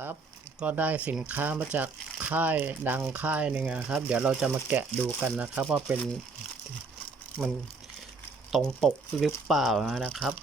ครับ ก็ได้สินค้ามาจากค่ายดังค่ายหนึ่งนะครับ เดี๋ยวเราจะมาแกะดูกันนะครับ ว่าเป็นมันตรงปกหรือเปล่านะครับ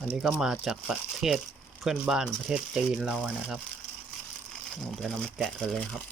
อันนี้ก็มาจากประเทศเพื่อนบ้านประเทศจีนเรานะครับเดี๋ยวเรามาแกะกันเลยครับ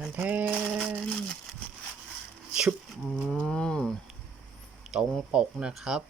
นั่นแทนชุบอืมตรง ปกนะครับ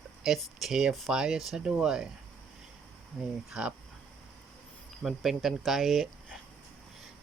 SK ไฟซะด้วย นี่ครับ มันเป็นกันไก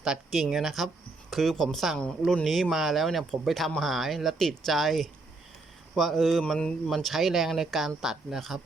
ตัดกิ่งนะครับ คือผมสั่งรุ่นนี้มาแล้วเนี่ย ผมไปทำหายแล้วติดใจ ว่าเออมันมันใช้แรงในการตัดนะครับ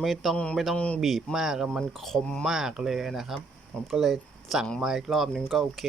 ไม่ต้องไม่ต้องบีบมากมันคมมากเลยนะครับ ผมก็เลยสั่งมาอีกรอบนึงก็โอเค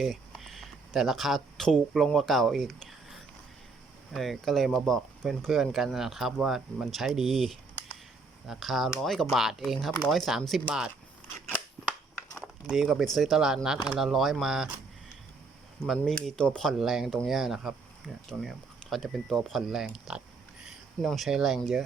แต่ราคาถูกลงกว่าเก่าอีก เออก็เลยมาบอกเพื่อนๆกันนะครับว่ามันใช้ดี ราคาร้อยกว่าบาทเองครับร้อยสามสิบบาท ดีกว่าไปซื้อตลาดนัดอันละร้อยมา มันไม่มีตัวผ่อนแรงตรงเนี้ยนะครับเนี่ยตรงเนี้ยเขาจะเป็นตัวผ่อนแรงตัดไม่ต้องใช้แรงเยอะ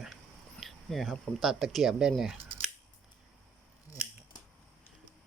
เนี่ยครับผมตัดตะเกียบเล่นเนี่ย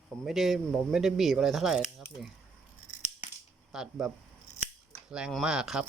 ผมไม่ได้ผมไม่ได้บีบอะไรเท่าไหร่นะครับนี่ตัดแบบแรงมากครับ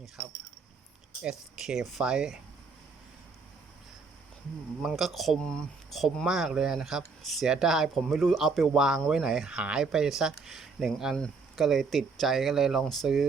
นี่ครับ SK ไฟมันก็คมคมมากเลยนะครับ เสียดายผมไม่รู้เอาไปวางไว้ไหน หายไปสักหนึ่งอันก็เลยติดใจก็เลยลองซื้อ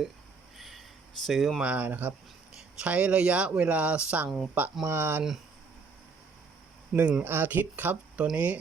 ซื้อมานะครับ ใช้ระยะเวลาสั่งประมาณหนึ่งอาทิตย์ครับตัวนี้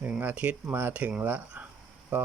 หนึ่งอาทิตย์มาถึงแล้วก็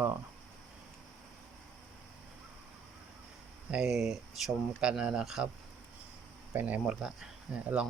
ให้ชมกันนะครับ ไปไหนหมดละลอง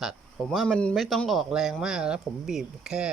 ตัด ผมว่ามันไม่ต้องออกแรงมากแล้วผมบีบแค่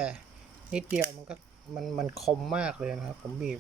นิดเดียวมันก็มันมันคมมากเลยนะครับ ผมบีบ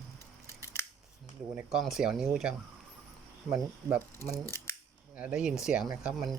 ดูในกล้องเสียวนิ้วจัง มันแบบมันได้ยินเสียงไหมครับ มัน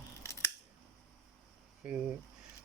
คือ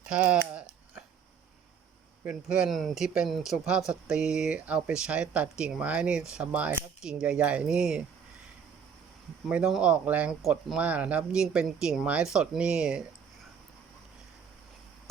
ถ้าเพื่อนๆที่เป็นสุภาพสตรีเอาไปใช้ตัดกิ่งไม้นี่สบายครับกิ่งใหญ่ ๆ นี่ ไม่ต้องออกแรงกดมากนะครับ ยิ่งเป็นกิ่งไม้สดนี่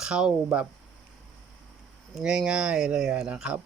เข้าแบบง่ายๆเลยนะครับ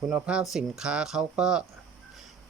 คุณภาพสินค้าเขาก็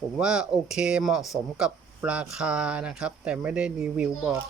ผมว่าโอเคเหมาะสมกับราคานะครับ แต่ไม่ได้รีวิวบอก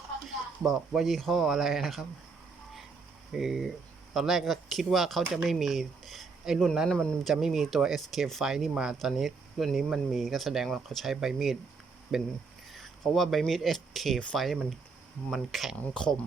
บอกว่ายี่ห้ออะไรนะครับคือตอนแรกก็คิดว่าเขาจะไม่มี อ้รุ่นนั้นมันจะไม่มีตัว SK5 นี่มาตอนนี้รุ่นนี้มันมีก็แสดงว่าเขาใช้ใบมีดเป็น เพราะว่าใบมีด SK5 มันมันแข็งคม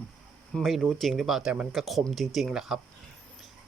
ไม่รู้จริงหรือเปล่าแต่มันก็คมจริงๆแหละครับ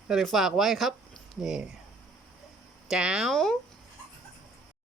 ก็เลยฝากไว้ครับ นี่ เจ้า